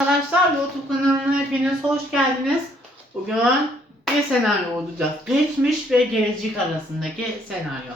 Arkadaşlar YouTube kanalına hepiniz hoş geldiniz. Bugün bir senaryo olacağız. Geçmiş ve gelecek arasındaki senaryo.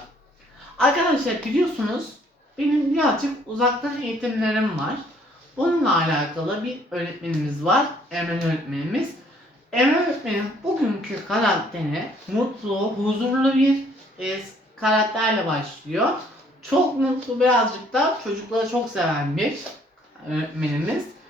Arkadaşlar biliyorsunuz benim birazcık uzaktan eğitimlerim var. Bununla alakalı bir öğretmenimiz var. Emel öğretmenimiz. Emel öğretmenim bugünkü karakteri mutlu, huzurlu bir e, karakterle başlıyor. Çok mutlu birazcık da çocukları çok seven bir öğretmenimiz.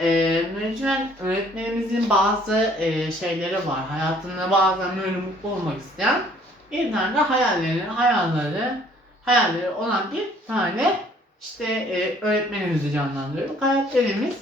Ee, Mücver öğretmenimizin bazı e, şeyleri var. Hayatında bazen böyle mutlu olmak isteyen bir tane hayalleri, hayalleri, hayalleri olan bir tane işte e, öğretmenimizi canlandırıyor. Karakterimiz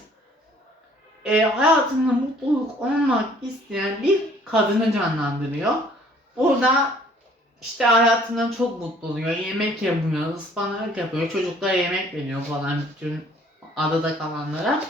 e, hayatında mutluluk olmak isteyen bir kadını canlandırıyor. Burada işte hayatında çok mutlu oluyor. Yemek yapıyor, ıspanak yapıyor, çocuklara yemek veriyor falan bütün adada kalanlara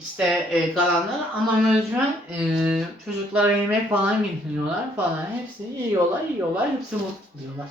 işte e, kalanlar ama mecburen e, çocuklara yemek falan getiriyorlar falan. Hepsi yiyorlar, yiyorlar, hepsi mutlu oluyorlar.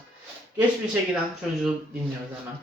Geçmişe giden çocuğu dinliyoruz hemen.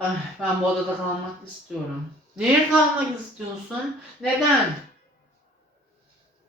Ay, ben bu odada kalmak istiyorum. Niye kalmak istiyorsun? Neden?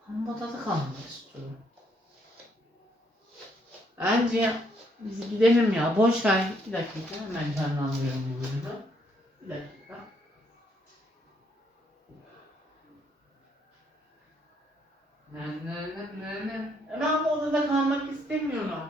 Ben bu odada kalmak istiyorum. Bence biz gidelim ya. Boş ver. Bir dakika hemen canlandırıyorum bu bölümü. Bir dakika. Ne ne ne ne ne. E Ben bu odada kalmak istemiyorum.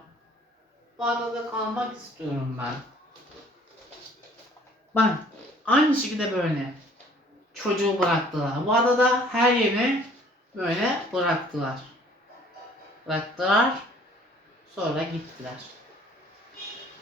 Bu odada kalmak istiyorum ben. Bak aynı şekilde böyle. Çocuğu bıraktılar. Bu adada her yeri böyle bıraktılar. Bıraktılar. Sonra gittiler.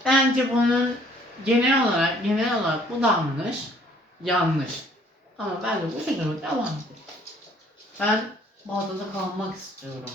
Bence bunun genel olarak genel olarak bu davranış yanlış. Ama bence bu çocuğun devam ediyor. Ben bu kalmak istiyorum.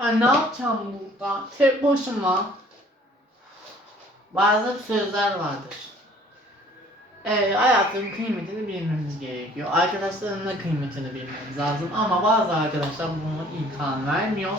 Ben ne yapacağım burada? Tek başıma. Bazı sözler vardır. Ee, hayatın kıymetini bilmemiz gerekiyor. Arkadaşların da kıymetini bilmemiz lazım. Ama bazı arkadaşlar bunu imkan vermiyor.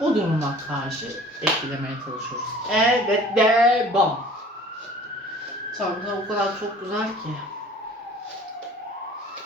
Bu duruma karşı etkilemeye çalışıyoruz. Evet devam. Çanta o kadar çok güzel ki.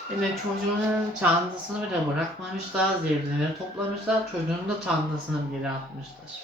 Yine çocuğun çantasını bile bırakmamışlar, zevkleri toplamışlar, çocuğun da çantasını geri atmışlar.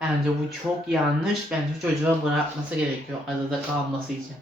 Bence bu çok yanlış, bence çocuğa bırakması gerekiyor adada kalması için.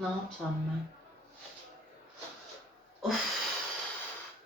Ne yapacağım ben? Of.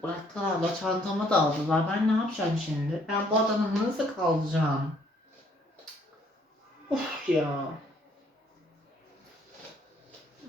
Bıraktılar da çantamı da aldılar. Ben ne yapacağım şimdi? Ben bu adada nasıl kalacağım? Of ya.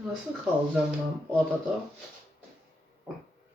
Nasıl kalacağım ben bu adada?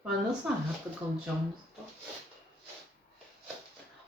Ben nasıl hayatta kalacağım burada?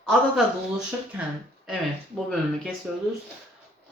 Adada dolaşırken, evet bu bölümü kesiyoruz.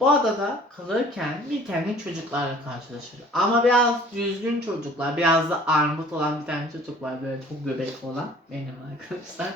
Bu adada kalırken bir tane çocuklarla karşılaşır. Ama biraz düzgün çocuklar, biraz da armut olan bir tane çocuk var böyle çok göbek olan benim arkadaşlar.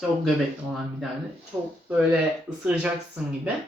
Çok göbekli olan bir tane. Çok böyle ısıracaksın gibi.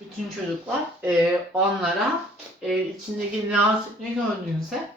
Bütün çocuklar e, onlara e, içindeki ne, ne gördüğünse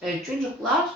e, çocuklar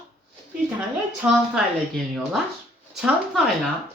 bir tane çantayla geliyorlar. Çantayla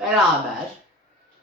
beraber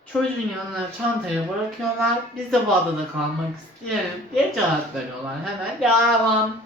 çocuğun yanına çantayı bırakıyorlar. Biz de bu adada kalmak isteyelim diye cevap veriyorlar. Hemen devam.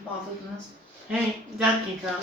Bağladınız. Hey bir dakika.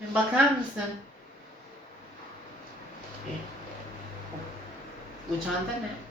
Bakar mısın? Bu çanta ne?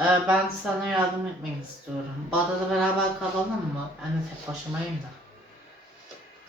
Ee, ben sana yardım etmek istiyorum. Bu adada beraber kalalım mı? Ben de tek başımayım da.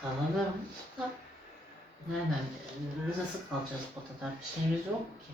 Kalalım. Da. Nereden? Nasıl kalacağız bu adada? Bir şeyimiz yok ki.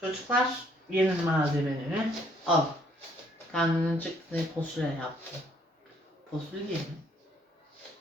Çocuklar yerin malzemelerini al. Kendinin çıktığı posule yaptı. Posule mi?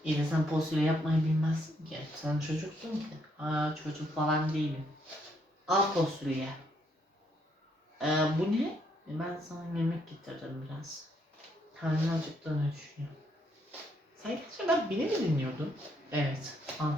İyi de sen posule yapmayı bilmezsin ki. Sen çocuksun ki. Aa, çocuk falan değilim. Al posuleye. Ee, bu ne? E, Ben sana yemek getirdim biraz. Karnın acıktığını düşünüyorum. Sen gerçekten beni mi dinliyordun? Evet. Al.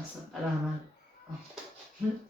Aslında beraber. Al.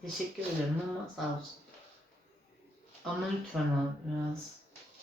Teşekkür ederim ama sağ olsun. Ama lütfen al biraz.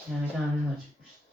Yani karnın acıkmıştır.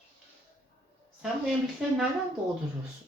Sen bu yemekleri nereden dolduruyorsun?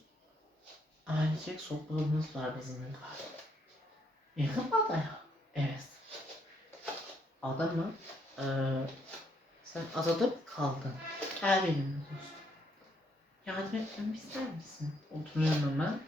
Ailecek soframız var bizim yukarıda. Yakın mı adaya? Evet. Ada mı? Ee, sen adada mı kaldın? Gel benimle dostum. Yardım etmemi ister misin? Oturuyorum hemen.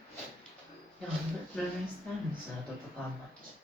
Yardım etmemi ister misin adada kalmak için?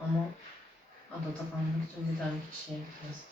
Ama adada kalmak için bir tane kişiye gideceğiz.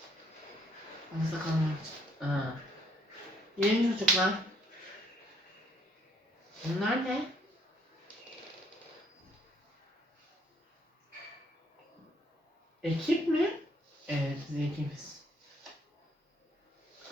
Adada kalmak için. Ha. Yeni çocuklar. Bunlar ne? Ekip mi? Evet biz ekibiz.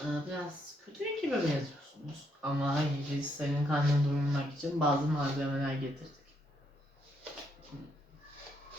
Ee, Biraz kötü ekibe benziyorsunuz. Ama biz senin karnını doyurmak için bazı malzemeler getirdik.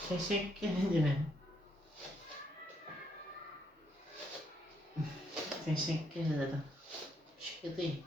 Teşekkür ederim. Teşekkür ederim. Şey değil.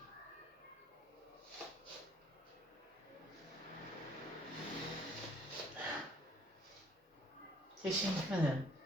Teşekkür ederim.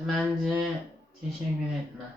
Bence teşekkür etme.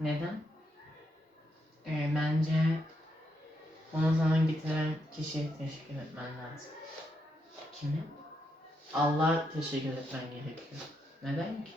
Neden? Ee, bence onu sana getiren kişiye teşekkür etmen lazım. Kime? Allah teşekkür etmen gerekiyor. Neden ki?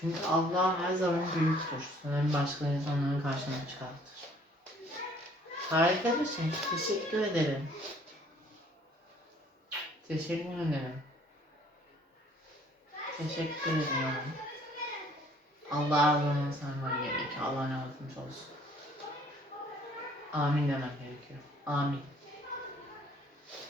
Çünkü Allah her zaman büyüktür. Sen başka insanların karşına çıkartır. Harika bir şey. Teşekkür ederim. Teşekkür ederim. Teşekkür ediyorum. Allah olsun senden gerekiyor. Allah yardımcı olsun. Amin demem gerekiyor. Amin.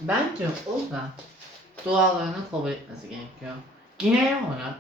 Bence o da dualarını kabul etmesi gerekiyor. Genel olarak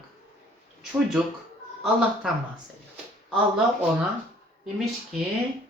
çocuk Allah'tan bahsediyor. Allah ona demiş ki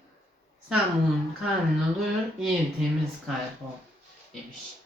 sen bunun karnını doyur, iyi temiz kalp ol demiş.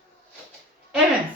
Evet.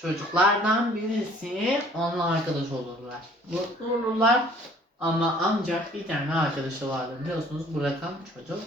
Çocuklardan birisi onunla arkadaş olurlar. Mutlu olurlar ama ancak bir tane arkadaşı vardır biliyorsunuz bırakan çocuk.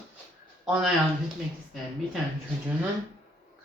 Ona yardım etmek isteyen bir tane çocuğunun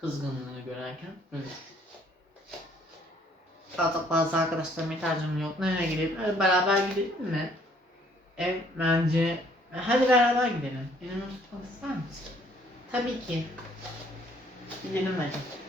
kızgınlığını görerken ölür. Artık bazı arkadaşlarım ihtiyacım yok. Nereye gidelim? Beraber gidelim mi? Ev bence... Hadi beraber gidelim. Elimi tutmak ister misin? Tabii ki. Gidelim hadi.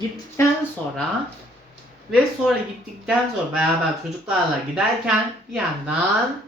Gittikten sonra ve sonra gittikten sonra beraber çocuklarla giderken bir yandan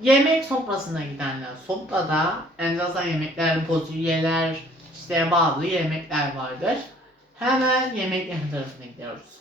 yemek sofrasına gidenler. Sofrada enteresan yemekler, fasulyeler, işte bazı yemekler vardır. Hemen yemeklerin tarafına gidiyoruz.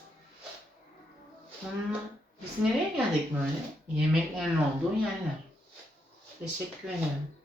Hmm, biz nereye geldik böyle? Yemeklerin olduğu yerler. Teşekkür ederim.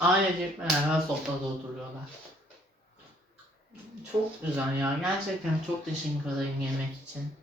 Ailecek beraber sofrada oturuyorlar. Çok güzel ya. Gerçekten çok teşekkür ederim yemek için.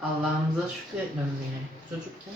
Allah'ımıza şükretmemiz gerek. Çocuk kim?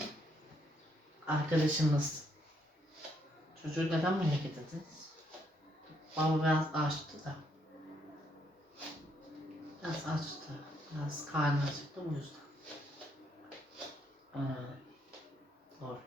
Arkadaşımız. Çocuğu neden buraya getirdiniz? Baba biraz açtı da. Biraz açtı. Biraz karnı acıktı bu yüzden. Aa, doğru.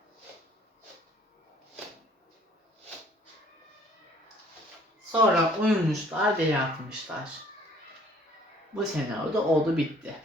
Sonra uyumuşlar ve yatmışlar. Bu senaryoda oldu bitti.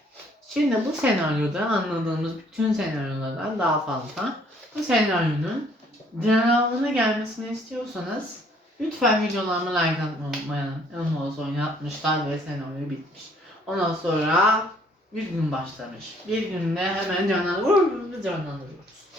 Şimdi bu senaryoda anladığımız bütün senaryolardan daha fazla bu senaryonun devamını gelmesini istiyorsanız lütfen videolarıma like atmayı unutmayın. Ondan sonra yatmışlar ve senaryo bitmiş. Ondan sonra bir gün başlamış. Bir günde hemen canlandırıyoruz. canlandırıyoruz.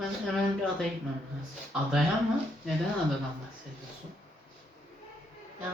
Ben hemen bir adaya gitmem lazım. Adaya mı? Neden adadan bahsediyorsun? Ya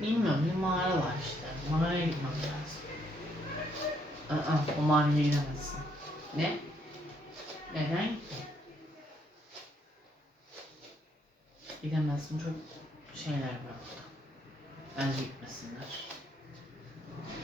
bilmiyorum bir mağara var işte. Mağaraya gitmem lazım. Aa, o mağaraya gidemezsin. Ne? Neden ki? Gidemezsin çok şeyler var burada. Bence gitmesinler.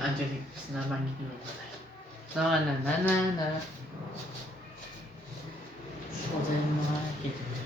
Bence de gitmesinler ben gidiyorum oraya. Na na na na na. Merak ediyorum.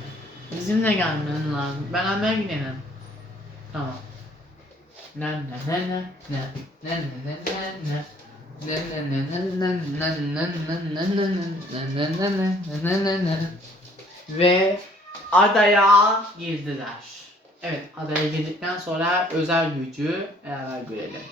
Bizimle gelmen lazım. Beraber gidelim. Tamam. Na na na na na na na na na na. Ve adaya girdiler. Evet adaya girdikten sonra özel gücü beraber görelim.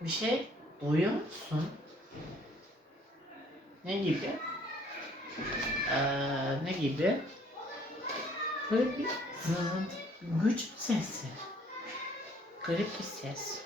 Bir şey duyuyor musun? Ne gibi? Ee, ne gibi? Böyle bir zıt güç sesi. Garip bir ses.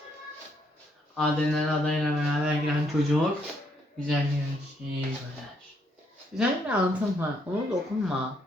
Adenen adayla beraber giren çocuk güzel bir şey görer. Güzel bir anlatım var. Onu dokunma.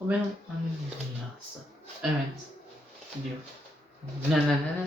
O benim annemin dünyası. Evet. Diyor. Ne ne ne ne.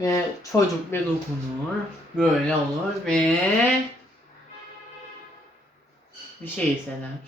Ve çocuk bir dokunur. Böyle olur ve bir şey hisseder.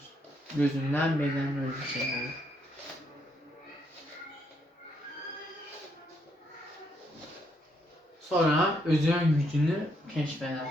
Gözünden beden böyle bir şey olur. Sonra özgün gücünü keşfeder.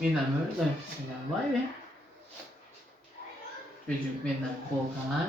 Birden böyle garip şeyler var ve çocuk birden korkar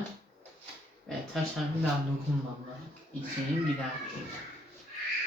ve taşan bir daha dokunmamak için gider.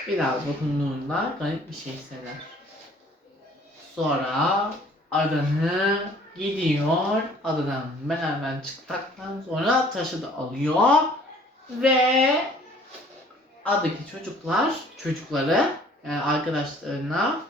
Bir daha dokunduğunda garip bir şey hisseder. Sonra adını gidiyor. Adadan beraber çıktıktan sonra taşı da alıyor. Ve adaki çocuklar çocukları yani arkadaşlarına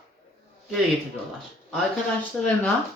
geri getiriyorlar. Arkadaşlarına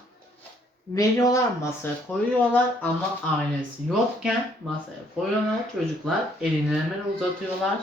veriyorlar masaya koyuyorlar ama ailesi yokken masaya koyuyorlar çocuklar elini hemen uzatıyorlar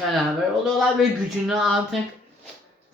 beraber oluyorlar ve gücünü artık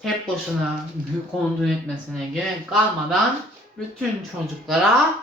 tek başına kontrol etmesine gerek kalmadan bütün çocuklara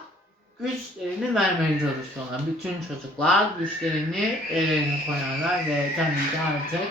güçlerini vermeye çalışıyorlar. Bütün çocuklar güçlerini ellerine koyarlar ve kendince artık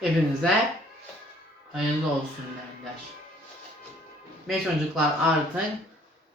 hepinize hayırlı olsun derler. Ve çocuklar artık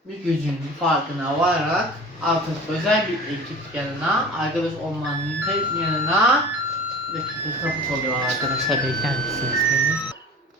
bir gücün farkına vararak artık özel bir ekip yanına, arkadaş olmanın tek yanına dakika kapı çalıyor arkadaşlar bekler misiniz beni?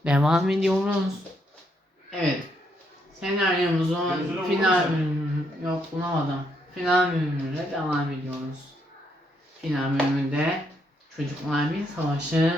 Devam ediyoruz. Evet. Senaryomuzun final bölümü yok bulamadım. Final bölümüne devam ediyoruz. Final bölümünde çocuklar bir savaşı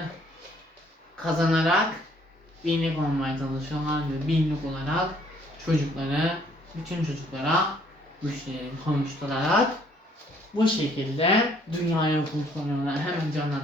kazanarak birlik olmaya çalışıyorlar ve birlik olarak çocukları, bütün çocuklara güçlerini konuşturarak bu şekilde dünyayı kurtarıyorlar. Hemen canım.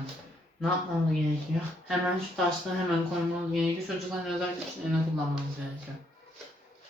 Ne yapmamız gerekiyor? Hemen şu taşları hemen koymamız gerekiyor. Çocukların özel güçlerini kullanmamız gerekiyor.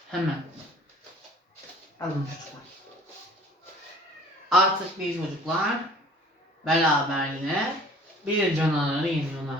Hemen. Alın çocuklar. Artık biz çocuklar beraberle bir canavarı yeniyorlar.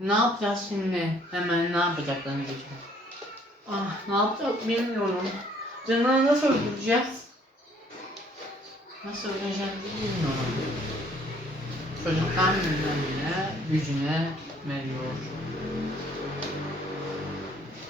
Ne yapacağız şimdi? Hemen ne yapacaklarını geçelim. Ah ne yapacak bilmiyorum. Canavarı nasıl öldüreceğiz? Nasıl öldüreceğimizi bilmiyorum. Çocuktan gücüne, gücüne veriyor.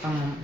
Tamam.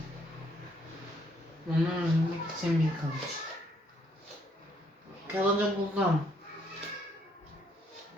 Onu öldürmek için bir kılıç. Kılıcı buldum.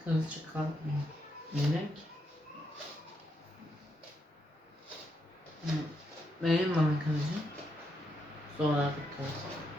Kılıç çıkartmayayım. Melek. Verin bana kılıcı. Sonra bir.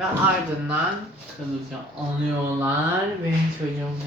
Ve ardından kılıcı alıyorlar ve çocuğun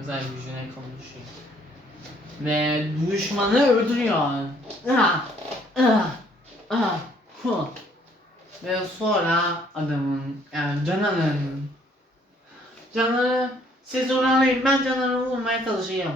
özel gücüne kavuşuyor. Ve düşmanı öldürüyor. Ah, ah, ah. Ve sonra adamın yani cananın cananı siz oranlayın ben cananı vurmaya çalışayım.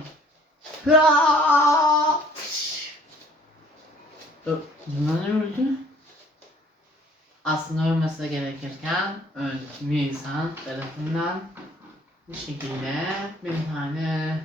Cananı öldü. Aslında ölmesi gerekirken öldü. Bir insan tarafından bu şekilde bir tane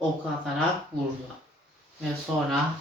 ok atarak vurdu. Ve sonra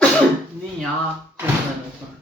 dünya kurtarıldı.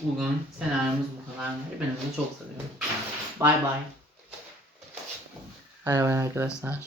Bugün senaryomuz bu kadar. Hepinizi çok seviyorum. Bay bay. Bay arkadaşlar.